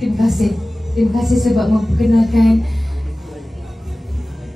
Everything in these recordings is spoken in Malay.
Terima kasih. Terima kasih sebab memperkenalkan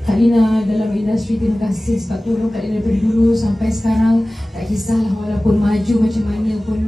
Kak Lina dalam industri. Terima kasih sebab tolong Kak Lina daripada dulu sampai sekarang tak kisahlah walaupun maju macam mana pun.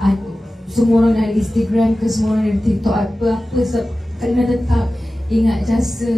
Uh, semua orang dari Instagram ke semua orang dari TikTok apa-apa sebab Kak Lina tetap ingat jasa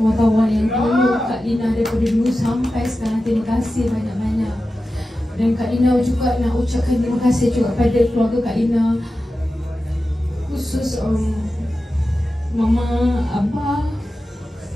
wartawan yang tolong Kak Lina daripada dulu sampai sekarang. Terima kasih banyak-banyak. Dan Kak Lina juga nak ucapkan terima kasih juga pada keluarga Kak Lina khusus um, Mama, Abah,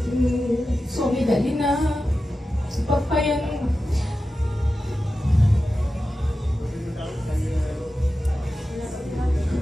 hmm, suami Kak Lina, Papa yang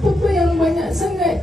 Papa yang banyak sangat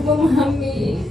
memahami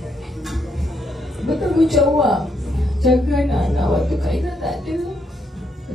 bertanggung jawab jaga anak-anak waktu Kak Lina tak ada.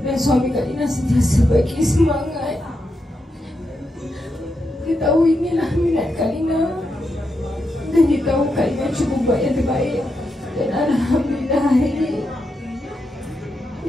Dan suami Kak Lina sentiasa bagi semangat dia tahu inilah minat Kak Lina. Dan dia tahu Kak Lina cuba buat yang terbaik. Dan Alhamdulillah hari ini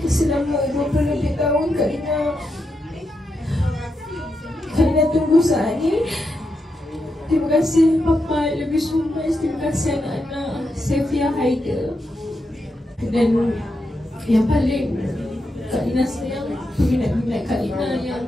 selama 20 lebih tahun Kak Lina. Kak Lina tunggu saat ini Terima kasih Papa lebih sumpah Terima kasih anak-anak Sefia Haida Dan yang paling Kak Lina sayang Peminat-peminat Kak Lina yang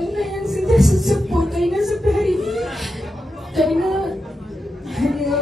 Lina yang sentiasa support Kak Lina sampai hari ini. Kak Lina hanya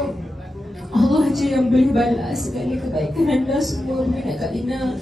Allah je yang boleh balas segala kebaikan anda semua. Lina.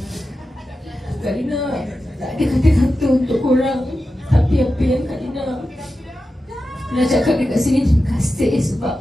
Kak Lina tak ada kata-kata untuk korang. Tapi apa yang Kak Lina? Nak cakap dekat sini terima kasih sebab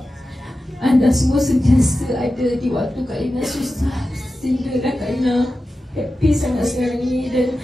anda semua sentiasa ada di waktu Kak Lina. Susah Sehingga Kak Lina. Happy sangat sekarang ni dan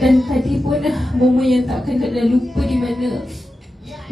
dan tadi pun momen yang tak akan Lina lupa di mana.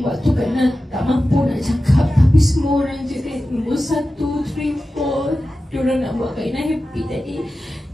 Waktu Lina tak mampu nak cakap Tapi semua orang jadi nombor satu, three, four Diorang nak buat Kak Lina happy tadi.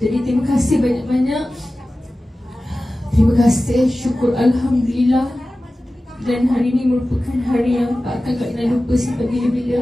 Jadi terima kasih banyak-banyak. Terima kasih, syukur Alhamdulillah. Dan hari ini merupakan hari yang tak akan Kak Lina lupa sampai bila-bila.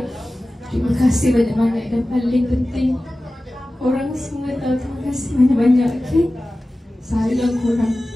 Terima kasih banyak-banyak dan paling penting Orang semua tahu terima kasih banyak-banyak, okay? Sayang korang